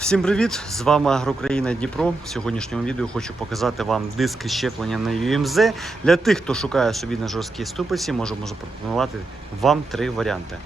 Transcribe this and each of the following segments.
Всім привіт! З вами Агрокраїна Дніпро. В сьогоднішньому відео хочу показати вам диски щеплення на UMZ. Для тих, хто шукає собі на жорсткій ступиці, можемо запропонувати вам три варіанти.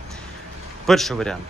Перший варіант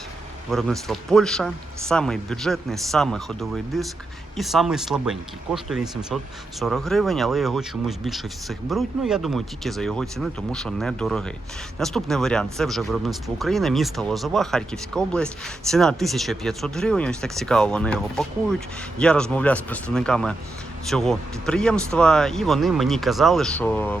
виробництво Польща, самий бюджетний, самий ходовий диск і самий слабенький. Коштує він 740 гривень, але його чомусь більше всіх беруть. Ну я думаю, тільки за його ціни, тому що недорогий. Наступний варіант це вже виробництво України, місто Лозова, Харківська область. Ціна 1500 гривень. Ось так цікаво вони його пакують. Я розмовляв з представниками цього підприємства, і вони мені казали, що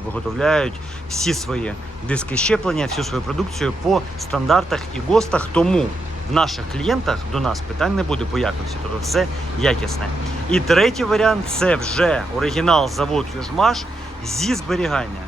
виготовляють всі свої диски щеплення, всю свою продукцію по стандартах і ГОСТах. Тому в наших клієнтах до нас питань не буде по якості, тобто все якісне. І третій варіант це вже оригінал завод Южмаш зі зберігання.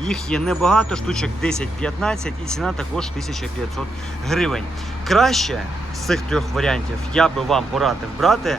Їх є небагато, штучок 10-15 і ціна також 1500 гривень. Краще з цих трьох варіантів я би вам порадив брати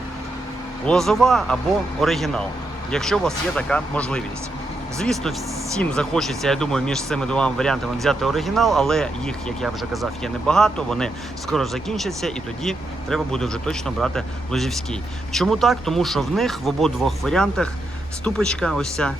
лозова або оригінал, якщо у вас є така можливість. Звісно, всім захочеться, я думаю, між цими двома варіантами взяти оригінал, але їх, як я вже казав, є небагато, вони скоро закінчаться, і тоді треба буде вже точно брати лозівський. Чому так? Тому що в них в обидвох варіантах ступочка ось ця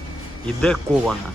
іде кована.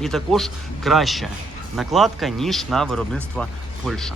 І також краща накладка, ніж на виробництво Польща.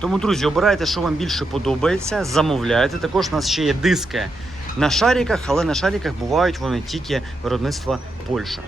Тому, друзі, обирайте, що вам більше подобається, замовляйте. Також у нас ще є диски на шариках, але на шариках бувають вони тільки виробництва Польща.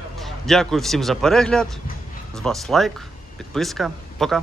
Дякую всім за перегляд. З вас лайк, підписка. Пока.